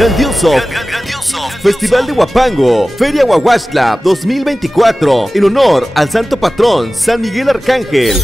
grandioso. Festival de Huapango, Feria Huahuashla 2024, en honor al santo patrón San Miguel Arcángel.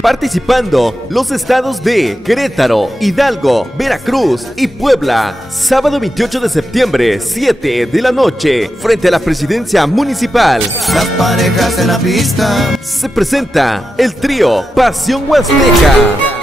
Participando los estados de Querétaro, Hidalgo, Veracruz y Puebla. Sábado 28 de septiembre, 7 de la noche, frente a la presidencia municipal. Las parejas en la pista. Se presenta el trío Pasión Huasteca.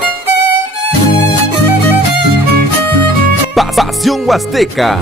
Pasión Huasteca.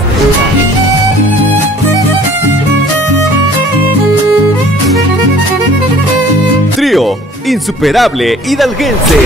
Trío Insuperable Hidalguense.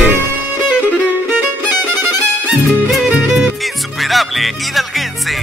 Insuperable Hidalguense.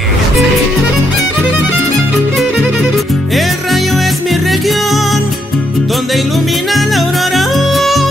El rayo es mi región, donde ilumina la aurora,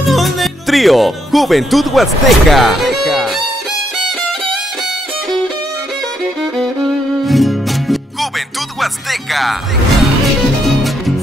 donde Trío Juventud Huasteca. Juventud Huasteca.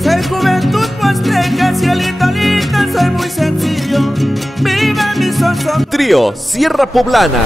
soy juventud huasteca, cielito lindo, soy muy sencillo. Viva mi son, son. Trío Sierra Poblana.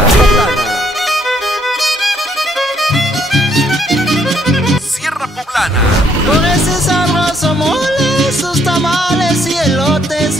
Sierra Poblana. Con ese sabroso mole, sus tamales y elotes.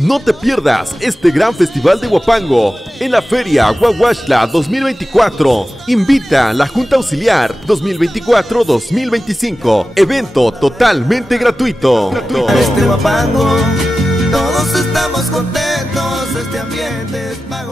No, te pierdas este gran festival de Huapango en la Feria Huahuashla 2024. Invita la Junta Auxiliar 2024-2025. Evento totalmente gratuito. Este. Todos estamos contentos. Este ambiente es para.